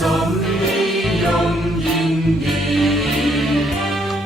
สมนิยมยินดี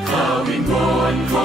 ข้าวิงวอนขอ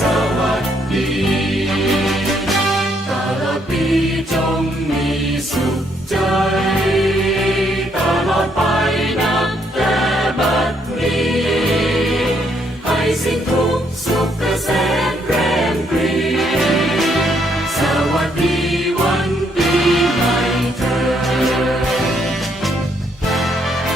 สวัสดีแต่ละปีจงมีสุขใจตลอดไปนับแต่บัดนี้ ให้สิ้นทุกสุข